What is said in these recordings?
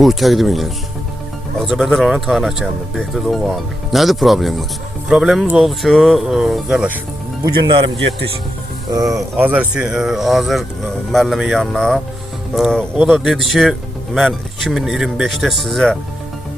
Bu təqdim edir. Ağcabədi rayonu Taynak kəndi, Behbud ovanı. Nədir problemimiz? Problemimiz oldu ki, e, qardaş, bu günlərim getdik e, Azər e, Azər müəllimin yanına. O da dedi ki, mən 2025-də sizə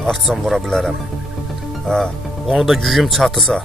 artsan vura bilərəm. Onu da gücüm çatısa.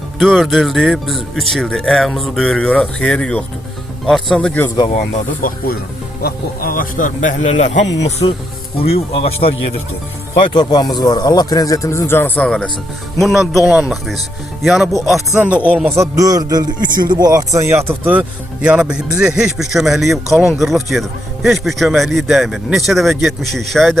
4 ildir, biz 3 ildir ayağımızı döyürüyor, xeyri yoxdur. Artsan da göz qabağındadır. Bax buyurun. Bax bu ağaçlar, məhəllələr hamısı quruyub ağaçlar gedirdi. Pay torpağımız var. Allah prezidentimizin canı sağ eləsin. Bununla dolanlıq biz. Yəni bu artsan da olmasa 4 ildir, 3 ildir bu artsan yatıbdı. Yəni bizə heç bir köməkliyi kolon qırılıb gedib. Heç bir köməkliyi dəymir. Neçə dəfə getmişik. Şəhid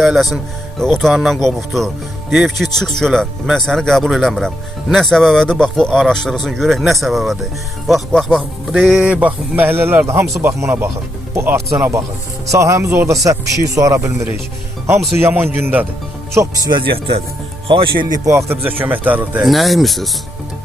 ailəsinin e, otağından qovubdu. Deyib ki, çıx çölə. Mən səni qəbul eləmirəm. Nə səbəbədir? Bax bu araşdırılsın, görək nə səbəbədir. Bax, bax, bax, de, bax məhəllələrdə hamısı bax buna baxır. Bu artcana baxır. Sahəmiz orada səpp pişik suara bilmirik. Hamısı yaman gündədir. Çox pis vəziyyətdədir. Xahiş edirik bu haqda bizə köməkdarlıq deyək. Nə?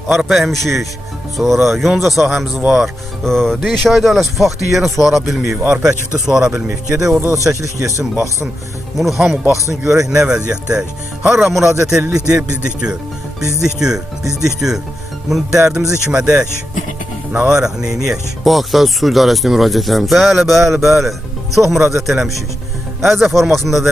Arpa əmişik. Sonra yonca sahəmiz var. Ee, Deyiş ayda eləsi faktı yerini suara bilməyib. Arpa əkifdə suara bilməyib. Gedək orada da çəkiliş geçsin, baxsın. Bunu hamı baxsın, görək nə vəziyyətdəyik. Hara müraciət edirik deyir, bizlik deyil. Bizlik deyil, bizlik deyil. Bunu dərdimizi kimə deyək? Nə qaraq, neyniyək? Bu haqda su idarəsinə müraciət etmişik. Bəli, bəli, bəli. Çox müraciət eləmişik. Ərizə formasında da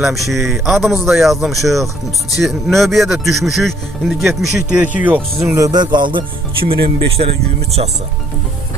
eləmişik. Adımızı da yazmışıq. Si- Növbəyə də düşmüşük. İndi getmişik deyir ki, yox, sizin növbə qaldı 2025-lərə gücümüz çatsa.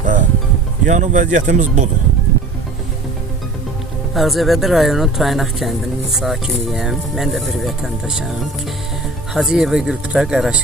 Hə. Yəni vəziyyətimiz budur. Ağcabədi rayonu Taynaq kəndinin sakiniyəm. Mən də bir vətəndaşam. Hacıyeva Gülpıta Qaraş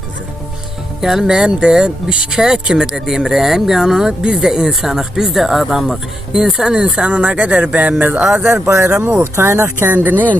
Yəni mənim də bir şikayət kimi də demirəm. Yəni biz də insanıq, biz də adamıq. İnsan insanı nə qədər bəyənməz. Azər Bayramov Taynaq kəndinin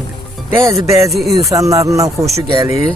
bəzi-bəzi insanlarından xoşu gəlir.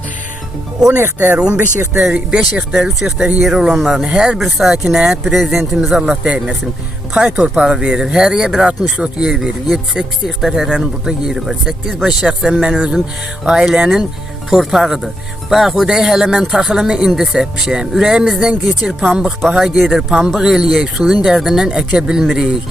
10 hektar, 15 hektar, 5 hektar, 3 hektar yeri olanların hər bir sakinə prezidentimiz Allah dəyməsin. Pay torpağı verir. Hərəyə bir 60 sot yer verir. 7-8 hektar hərənin burada yeri var. 8 baş şəxsən mən özüm ailənin torpağıdır. Bax, deyək, hələ mən taxılımı indi səpmişəm. Ürəyimizdən keçir pambıq baha gedir, pambıq eləyək, suyun dərdindən əkə bilmirik.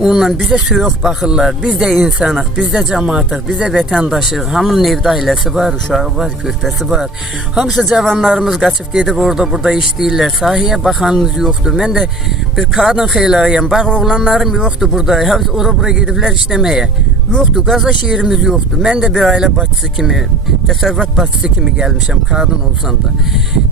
Onunla bizə soyuq baxırlar. Biz də insanıq, biz də cəmaatıq, biz də vətəndaşıq. Hamının evdə ailəsi var, uşağı var, körpəsi var. Hamısı cavanlarımız qaçıb gedib orada burada işləyirlər. Sahəyə baxanımız yoxdur. Mən də bir qadın xeylayıyam. Bax, oğlanlarım yoxdur burada. Hamısı ora bura gediblər işləməyə. Yoxdur, qazaş yerimiz yoxdur. Mən də bir ailə başçısı kimi, təsərrüfat başçısı kimi gəlmişəm, qadın olsam da.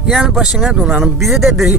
Yəni başına dolanım, bizi də bir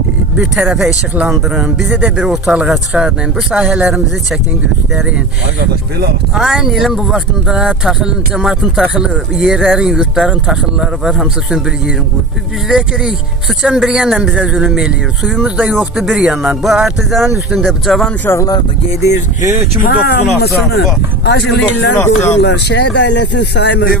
bir tərəfə işıqlandırın, bizi də bir ortalığa çıxardın, bu sahələrimizi çəkin, göstərin. Ay qardaş, belə Aynı ilin bu vaxtında taxılın, cəmaatın taxılı, yerlərin, yurtların taxılları var, hamısı sümbül yerin qoyub. Biz vekirik, sıçan bir yandan bizə zülüm eləyir. Suyumuz da yoxdur bir yandan. Bu artizanın üstündə bu cavan uşaqlar da gedir. 2009-un Hamısını axşamı, bax. acılıyırlar, 2009-un axşamı. qoyurlar. Şəhid ailəsini saymır.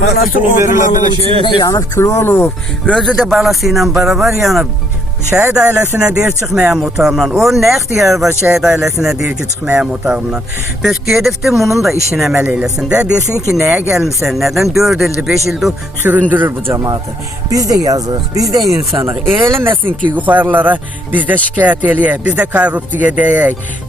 Balası şeyə, içində yanıb kül olub. Özü də balası ilə beraber yanıb. Şəhid ailəsinə deyir çıxmayam otağımdan. O nə ixtiyarı var şəhid ailəsinə deyir ki, çıxmayam otağımdan. Bəs gedibdi bunun da işini əməl eləsin də. Desin ki, nəyə gəlmisən? Nədən 4 ildir, 5 ildir süründürür bu cəmaatı. Biz də yazıq, biz də insanıq. Elə eləməsin ki, yuxarılara biz də şikayət eləyək, biz də korrupsiya deyək.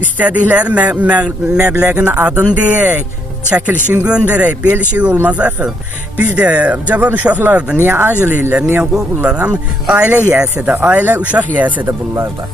İstədikləri mə mə məbləğini adın deyək çəkilişini göndərək. Belə şey olmaz axı. Biz də cavan uşaqlardır. Niyə acılıyırlar, niyə qovurlar? Amma ailə yiyəsi də, ailə uşaq yiyəsi də bunlarda.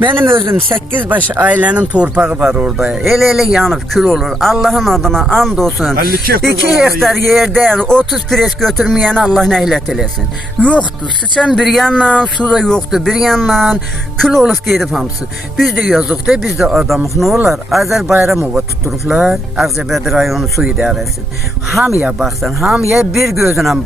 Mənim özüm 8 baş ailənin torpağı var orada. Elə-elə yanıb kül olur. Allahın adına and olsun. 52 hektar 2 olan hektar yerdən 30 pres götürməyəni Allah nəhlət eləsin. Yoxdur. Sıçan bir yandan, su da yoxdur bir yandan. Kül olub gedib hamısı. Biz də yazıq da, biz də adamıq. Nə olar? Azər Bayramova tutturublar. Ağcabədi rayonu su idarəsi. Hamıya baxsın, hamıya bir gözlə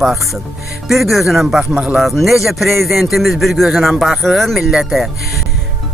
baxsın. Bir gözlə baxmaq lazım. Necə prezidentimiz bir gözlə baxır millətə.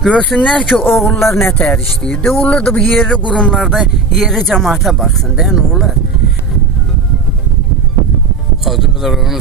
Görsünlər ki, oğullar nə tər işləyir. Olur da bu yerli qurumlarda yerli cəmaata baxsın, də nə olar? Azərbaycan rayonu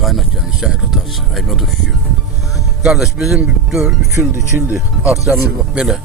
kaynak yani şehir hatası. Aymadı düşüyor. Kardeş bizim 3 ildir, 2 ildir artacağımız bak böyle.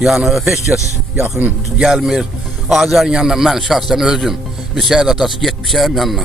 Yani heç kəs yaxın gəlmir. Azərin yanına mən şəxsən özüm bir şəhid atası getmişəm yanına.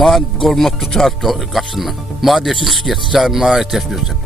Mənə qoluma tutar deyirsin çıx get, sən mənə ehtiyac görsən.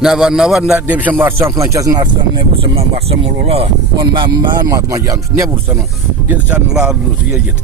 Nə var, nə var, nə demişəm varsan falan kəsin arsan, nə vursan mən varsam olur ola. O mən mənim adıma gəlmiş. Nə vursan o? Dedi sən lazım yer get.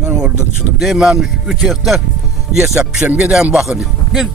Ben orada çıktım. Deyim ben 3 hektar yes yapmışım. Gideyim bakın. Bir,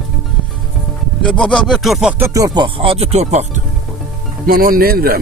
e, baba bir torpakta torpak. Acı torpaktı. Ben onu ne indirəm?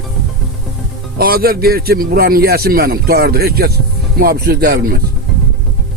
Azər deyir ki, buranın yesin benim. Tutardı. Hiç kes muhabbisiz devilmez.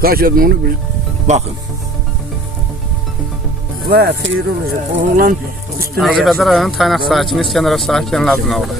Kaç edim onu bir bakın. Va, xeyir olacaq. Oğlan üstünə Azərbaycan yaxşı. rayonu Taynaq sakini İskəndərov sakininin adına olur.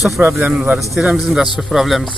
Su problemimiz var. İstəyirəm bizim də su problemimiz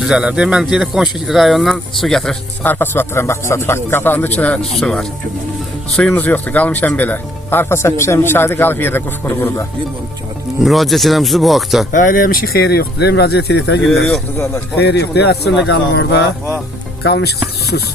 düzələr. Deyim mən gedib qonşu rayondan su gətirib arpa sıvatdıram bax bu saat. Qapağında içində su var. Suyumuz yoxdur, qalmışam belə. Arpa səpmişəm, iki ayda qalıb yerdə qufquru quruda. Müraciət eləmisiniz bu haqda. Ailəmişik xeyri yoxdur. Edirik də Xeyri gündəlik. yoxdur qardaş. Xeyri yoxdur, kimin açsın da qulaq qalın orada. Qalmışıq susuz.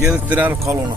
Gedib dirənib kalona.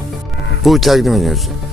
Bu təqdim edirsiniz.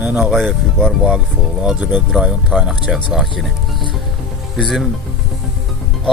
Mən Ağayev Vüqar Vaqifoğlu, Hacıbəd rayon Taynaq kənd sakini. Bizim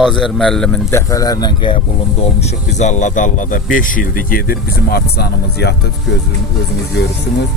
Azər müəllimin dəfələrlə qəbulunda olmuşuq. Biz allada-allada 5 ildir gedir. Bizim artizanımız yatır. Gözünüz, özünüz görürsünüz.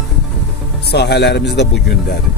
Sahələrimiz də bu gündədir.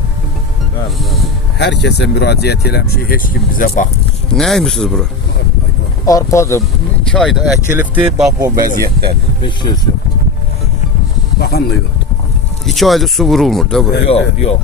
Bəli, bəli. Hər kəsə müraciət eləmişik, heç kim bizə baxmır. Nə etmisiniz bura? Arpadır, 2 ayda əkilibdir, bax o vəziyyətdədir. Hiç ses yok. Bakan da yok. 2 aydır su vurulmur da bura. Yox, yox.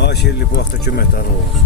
Ha şehirlik bu vaxtda köməkləri olsun.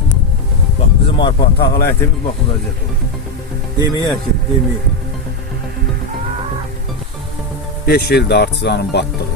Bax bizim arpa taxıl əkdiyimiz bax bu vəziyyət olur. Deməyək ki, deməyək. 5 ildir artizanın batdığı.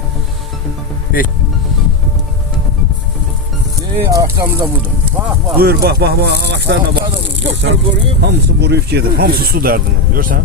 Ey akşam da budur. Bak bak. Buyur bax bax bax ağaçlarına bax. Görsən? Hamısı quruyub gedir. Hamısı su dərdinə. Görsən?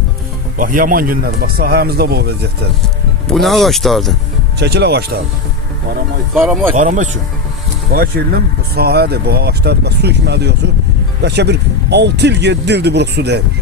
Bax yaman günlər. Bax sahəmizdə bu vəziyyətdədir. Bu nə ağaçlardır? Çəkil ağaçlar. Karamak. Arama üçün. Bax elim bu sahədir, bu ağaçlar bax su içməli yoxsa bəlkə bir 6 il 7 ildir bura su dəymir.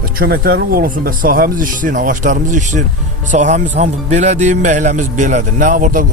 Və köməklərlik olunsun, bəs sahəmiz işsin, ağaçlarımız işsin. Sahəmiz hamı belədir, məhəlləmiz belədir. Nə burada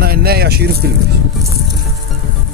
nə nə yaşayırıq bilmirik.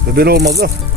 Və belə olmaz da.